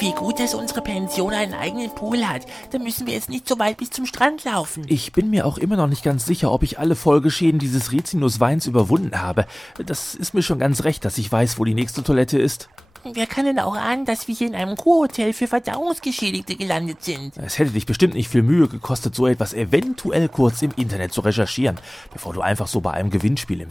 Wie gut, dass unsere Pension einen eigenen Pool hat. Da müssen wir jetzt nicht so weit bis zum Strand laufen. Ich bin mir auch immer noch nicht ganz sicher, ob ich alle Folgeschäden dieses Rizinusweins überwunden habe. Das ist mir schon ganz recht, dass ich weiß, wo die nächste Toilette ist. Wer kann denn auch ahnen, dass wir hier in einem Kurhotel für Verdauungsgeschädigte gelandet sind? Es hätte dich bestimmt nicht viel Mühe gekostet, so etwas eventuell kurz im Internet zu recherchieren, bevor du einfach so bei einem Gewinnspiel im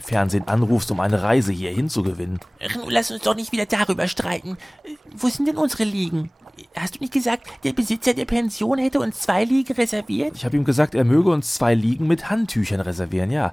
Fernsehen anrufst, um eine Reise hierhin zu gewinnen. Ach, nun lass uns doch nicht wieder darüber streiten. Äh, Wo sind denn unsere Liegen? Hast du nicht gesagt, der Besitzer der Pension hätte uns zwei Liegen reserviert? Ich habe ihm gesagt, er möge uns zwei Liegen mit Handtüchern reservieren, ja.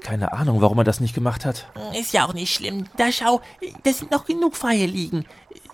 Keine Ahnung, warum er das nicht gemacht hat. Ist ja auch nicht schlimm. Da schau, das sind noch genug freie Liegen.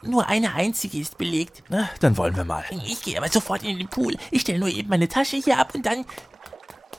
Nur eine einzige ist belegt. Na, dann wollen wir mal. Ich gehe aber sofort in den Pool. Ich stelle nur eben meine Tasche hier ab und dann...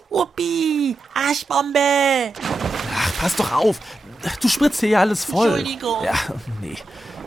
Uppi! Arschbombe! Ach, pass doch auf. Du spritzt hier ja alles voll. Entschuldigung. Ja, nee.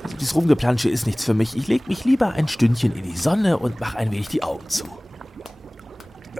Also dieses Rumgeplansche ist nichts für mich. Ich leg mich lieber ein Stündchen in die Sonne und mach ein wenig die Augen zu.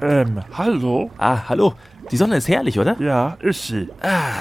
Ähm, hallo? Ah, hallo. Die Sonne ist herrlich, oder? Ja, ist sie. Ah,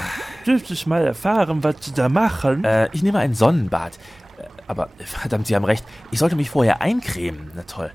dürfte ich mal erfahren, was Sie da machen? Äh, ich nehme ein Sonnenbad. Äh, Aber verdammt, Sie haben recht. Ich sollte mich vorher eincremen. Na toll.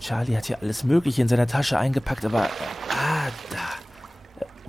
Charlie hat hier alles Mögliche in seiner Tasche eingepackt, aber. Ah, da.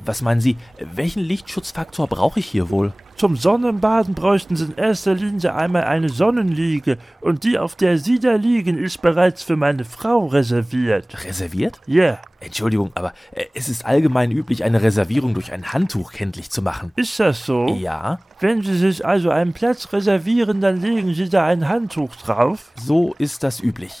Was meinen Sie? Welchen Lichtschutzfaktor brauche ich hier wohl? Zum Sonnenbaden bräuchten Sie in erster Linie einmal eine Sonnenliege und die, auf der Sie da liegen, ist bereits für meine Frau reserviert. Reserviert? Ja, Entschuldigung, aber äh, es ist allgemein üblich, eine Reservierung durch ein Handtuch kenntlich zu machen. ist das so? Ja, Wenn Sie sich also einen Platz reservieren, dann legen Sie da ein Handtuch drauf. so ist das üblich,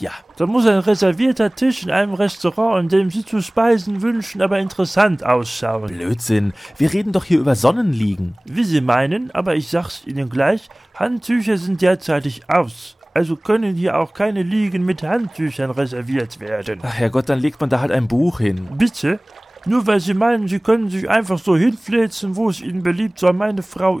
ja. Dann muss ein reservierter Tisch in einem Restaurant, in dem Sie zu speisen wünschen, aber interessant ausschauen. Blödsinn. Wir reden doch hier über Sonnenliegen. Wie Sie meinen, aber ich sag's Ihnen gleich, Handtücher sind derzeitig aus. Also können hier auch keine Liegen mit Handtüchern reserviert werden. Ach Herrgott, dann legt man da halt ein Buch hin. Bitte? Nur weil Sie meinen, Sie können sich einfach so hinfläzen, wo es Ihnen beliebt, soll meine Frau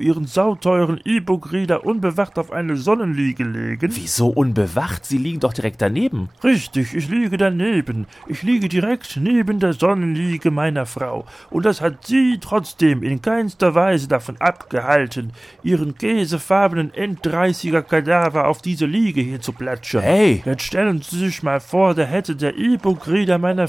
ihren sauteuren E-Book-Reader unbewacht auf eine Sonnenliege legen? Wieso unbewacht? Sie liegen doch direkt daneben. Richtig, ich liege daneben. Ich liege direkt neben der Sonnenliege meiner Frau. Und das hat sie trotzdem in keinster Weise davon abgehalten, ihren käsefarbenen End-30er Kadaver auf diese Liege hier zu platschern. Hey! Jetzt stellen Sie sich mal vor, da hätte der E-Book-Reader meiner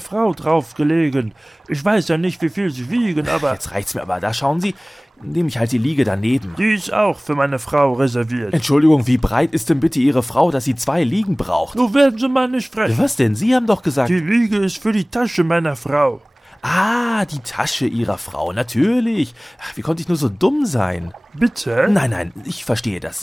Frau drauf gelegen. Ich weiß ja nicht, wie viel sie wiegen, aber Jetzt reicht's mir aber. Da schauen Sie, nehme ich halt die Liege daneben. die ist auch für meine Frau reserviert. Entschuldigung, wie breit ist denn bitte Ihre Frau, dass sie zwei Liegen braucht? Nun werden Sie mal nicht frech. Was denn? Sie haben doch gesagt. Die Liege ist für die Tasche meiner Frau. Ah, die Tasche Ihrer Frau, natürlich. Ach, Wie konnte ich nur so dumm sein? Bitte? Nein, nein, ich verstehe das.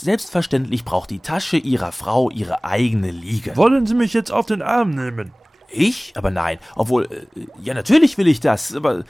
Selbstverständlich braucht die Tasche Ihrer Frau ihre eigene Liege. Wollen Sie mich jetzt auf den Arm nehmen? Ich? Aber nein. Obwohl, äh, ja, natürlich will ich das. Aber äh,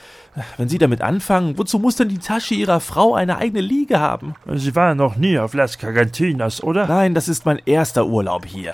wenn Sie damit anfangen, wozu muss denn die Tasche Ihrer Frau eine eigene Liege haben? Sie waren noch nie auf Las Cagantinas, oder? Nein, das ist mein erster Urlaub hier.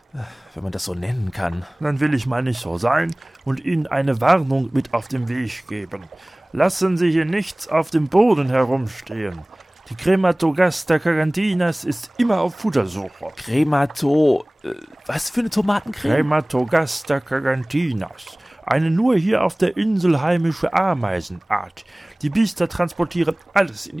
Äh, Wenn man das so nennen kann. Dann will ich mal nicht so sein und Ihnen eine Warnung mit auf den Weg geben. Lassen Sie hier nichts auf dem Boden herumstehen. Die Crematogasta Cagantinas ist immer auf Futtersuche. Cremato. Äh, was für eine Tomatencreme? Crematogasta Cagantinas. Eine nur hier auf der Insel heimische Ameisenart. Die Biester transportieren alles in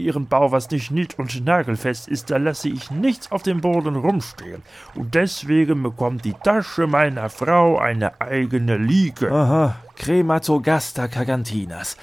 ihren Bau, was nicht nied- und nagelfest ist. Da lasse ich nichts auf dem Boden rumstehen. Und deswegen bekommt die Tasche meiner Frau eine eigene Liege. Aha, Crematogasta Cagantinas.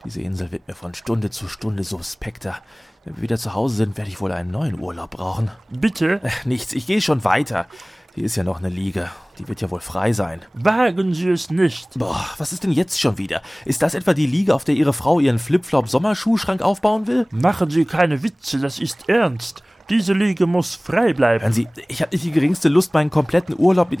Diese Insel wird mir von Stunde zu Stunde suspekter. Wenn wir wieder zu Hause sind, werde ich wohl einen neuen Urlaub brauchen. Bitte, Äh, Nichts, ich gehe schon weiter. Hier ist ja noch eine Liege. Die wird ja wohl frei sein. wagen Sie es nicht. Boah, was ist denn jetzt schon wieder? Ist das etwa die Liege, auf der Ihre Frau ihren Flipflop-Sommerschuhschrank aufbauen will? Machen Sie keine Witze, das ist ernst. Diese Liege muss frei bleiben. Hören Sie, ich habe nicht die geringste Lust, meinen kompletten Urlaub mit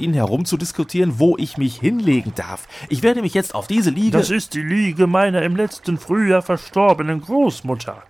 Ihnen herumzudiskutieren, wo ich mich hinlegen darf. Ich werde mich jetzt auf diese Liege... Das ist die Liege meiner im letzten Frühjahr verstorbenen Großmutter.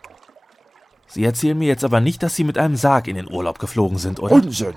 Sie erzählen mir jetzt aber nicht, dass Sie mit einem Sarg in den Urlaub geflogen sind, oder? Unsinn.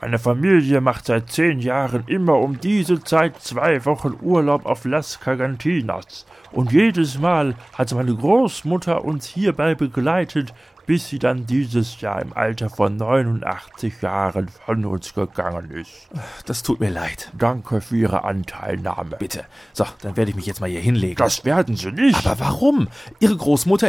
Meine Familie macht seit zehn Jahren immer um diese Zeit zwei Wochen Urlaub auf Las Cagantinas. Und jedes Mal hat meine Großmutter uns hierbei begleitet, bis sie dann dieses Jahr im Alter von 89 Jahren von uns gegangen ist. Das tut mir leid. Danke für Ihre Anteilnahme. Bitte. So, dann werde ich mich jetzt mal hier hinlegen. Das werden Sie nicht. Aber warum? Ihre Großmutter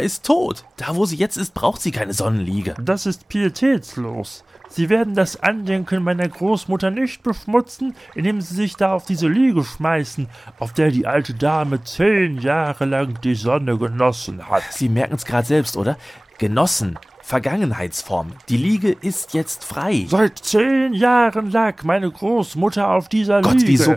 ist tot. Da, wo sie jetzt ist, braucht sie keine Sonnenliege. Das ist pietätslos. Sie werden das Andenken meiner Großmutter nicht beschmutzen, indem Sie sich da auf diese Liege schmeißen, auf der die alte Dame zehn Jahre lang die Sonne genossen hat. Sie merken es gerade selbst, oder? Genossen. Vergangenheitsform. Die Liege ist jetzt frei. Seit zehn Jahren lag meine Großmutter auf dieser Gott, Liege. wieso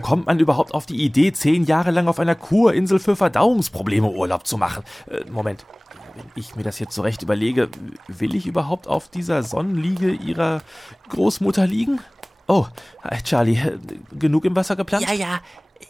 kommt man überhaupt auf die Idee, zehn Jahre lang auf einer Kurinsel für Verdauungsprobleme Urlaub zu machen? Äh, Moment. Wenn ich mir das jetzt so recht überlege, will ich überhaupt auf dieser Sonnenliege ihrer Großmutter liegen? Oh, äh, Charlie, äh, genug im Wasser geplant? Ja, ja.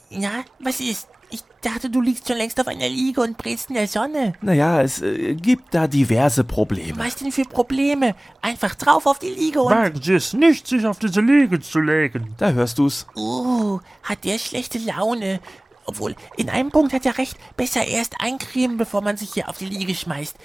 Ja, was ist? Ich dachte, du liegst schon längst auf einer Liege und brätst in der Sonne. Naja, es äh, gibt da diverse Probleme. Was denn für Probleme? Einfach drauf auf die Liege und... Wagen Sie es nicht, sich auf diese Liege zu legen. Da hörst du's. Oh, hat der schlechte Laune. Obwohl, in einem Punkt hat er recht. Besser erst eincremen, bevor man sich hier auf die Liege schmeißt.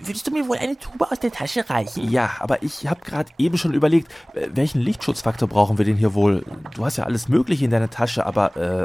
Würdest du mir wohl eine Tube aus der Tasche reichen? Ja, aber ich habe gerade eben schon überlegt, äh, welchen Lichtschutzfaktor brauchen wir denn hier wohl? Du hast ja alles Mögliche in deiner Tasche, aber äh,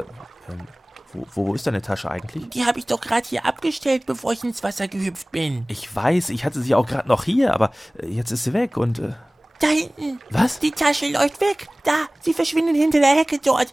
ähm, wo, wo ist deine Tasche eigentlich? Die habe ich doch gerade hier abgestellt, bevor ich ins Wasser gehüpft bin. Ich weiß, ich hatte sie auch gerade noch hier, aber äh, jetzt ist sie weg und äh, Da hinten. Was? Die Tasche läuft weg. Da, sie verschwinden hinter der Hecke dort.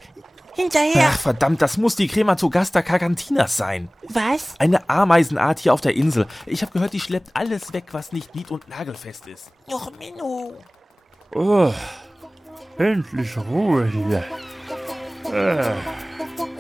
Hinterher. ach verdammt, das muss die Crematogasta Cagantinas sein. Was? Eine Ameisenart hier auf der Insel. Ich habe gehört, die schleppt alles weg, was nicht nied- und nagelfest ist. Och, Menno. Oh, endlich Ruhe hier.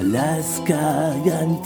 Las Gargantinas,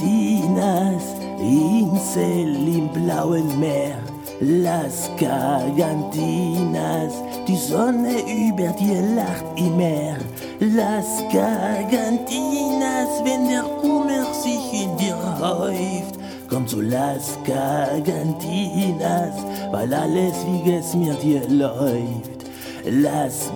Insel im blauen Meer. Las Gargantinas, die Sonne über dir lacht im Meer. Las Gargantinas, wenn der Kummer sich in dir häuft. Komm zu Las Gargantinas, weil alles wie es mir dir läuft. Las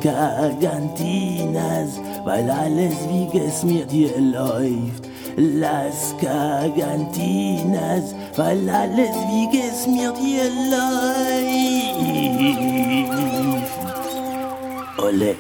Gargantinas, weil alles wie es mir dir läuft. Las Gargantinas, weil alles wie es mir dir läuft. Ole.